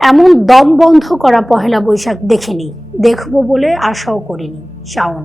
এমন দম বন্ধ করা পহেলা বৈশাখ দেখিনি দেখব বলে আশাও করিনি, শাওন।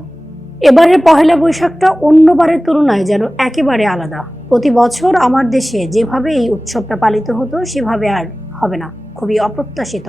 এবারের পহেলা বৈশাখটা অন্যবারের তুলনায় যেন একেবারে আলাদা। প্রতি বছর আমার দেশে যেভাবে এই উৎসবটা পালিত হতো, সেভাবে আর হবে না, খুবই অপ্রত্যাশিত।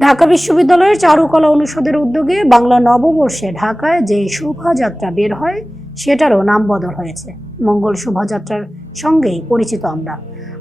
ঢাকা বিশ্ববিদ্যালয়ের চারুকলা অনুষদের উদ্যোগে বাংলা নববর্ষে ঢাকায় যে শোভাযাত্রা বের হয় সেটারও নাম বদল হয়েছে। মঙ্গল শোভাযাত্রার সঙ্গেই পরিচিত আমরা।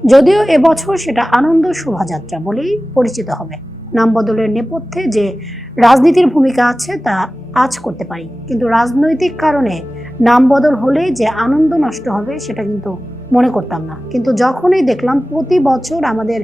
যদিও এবছর সেটা আনন্দ শোভাযাত্রা বলেই পরিচিত হবে। নাম বদলের নেপথ্যে যে রাজনীতির ভূমিকা আছে তা আজ করতে পারি। কিন্তু রাজনৈতিক কারণে নাম বদল হলেই যে আনন্দ নষ্ট হবে সেটা কিন্তু মনে করতাম না। কিন্তু যখনই দেখলাম প্রতি বছর আমাদের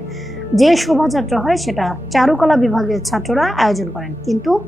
যে শোভাযাত্রা হয় সেটা চারুকলা বিভাগের ছাত্ররা আয়োজন করেন। কিন্তু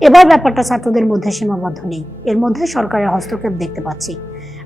এবার ব্যাপারটা ছাত্রদের মধ্যে সীমাবদ্ধ নেই। এর মধ্যে সরকারের হস্তক্ষেপ দেখতে পাচ্ছি।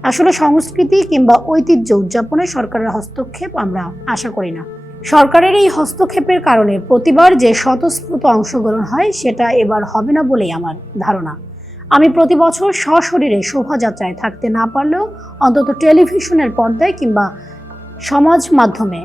আসলে সংস্কৃতি কিংবা ঐতিহ্য উদযাপনে সরকারের হস্তক্ষেপ আমরা আশা করি না। সরকারের এই হস্তক্ষেপের কারণে প্রতিবার যে স্বতঃস্ফূর্ত অংশগ্রহণ হয়, সেটা এবার হবে না বলেই আমার ধারণা। আমি প্রতি বছর সশরীরে শোভাযাত্রায় থাকতে না পারলেও অন্তত টেলিভিশনের পর্দায় কিংবা সমাজ মাধ্যমে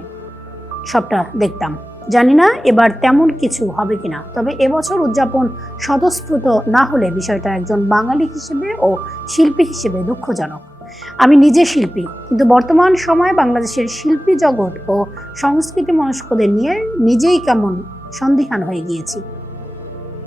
সবটা দেখতাম। জানি না এবার তেমন কিছু হবে কিনা। তবে এবছর উদযাপন স্বতঃস্ফূর্ত না হলে বিষয়টা একজন বাঙালি হিসেবে ও শিল্পী হিসেবে দুঃখজনক। আমি নিজে শিল্পী, কিন্তু বর্তমান সময়ে বাংলাদেশের শিল্পী জগৎ ও সংস্কৃতি মনস্কদের নিয়ে নিজেই কেমন সন্দিহান হয়ে গিয়েছি।